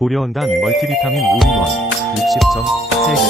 고려원단 멀티비타민 올인원 60점 3개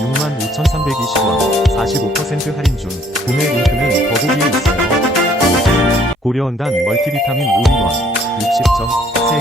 65,320원 45% 할인 중 구매 링크는 더보기에 있어요. 고려원단 멀티비타민 올인원 60점 3개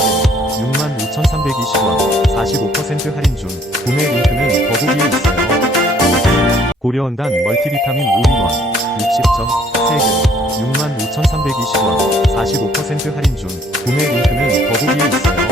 65,320원 45% 할인 중 구매 링크는 더보기에 있어요. 고려원단 멀티비타민 올인원 60점 3개 65,320원 45% 할인 중 구매 링크는 더보기에 있어요.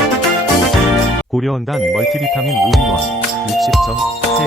고려원단 멀티비타민 올인원 60점 3개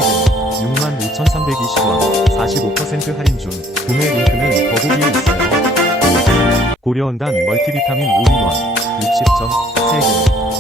65,320원 45% 할인 중 구매 링크는 더보기에 있어요. 고려원단 멀티비타민 올인원 60점 3개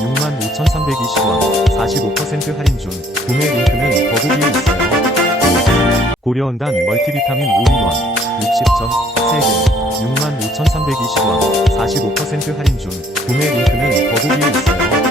65,320원 45% 할인 중 구매 링크는 더보기에 있어요. 고려원단 멀티비타민 올인원 60점 3개 65,320원 45% 할인 중 구매 링크는 더보기에 있어요.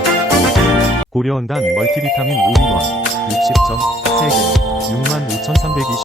고려원단 멀티비타민 올인원 60점 3개 65,320원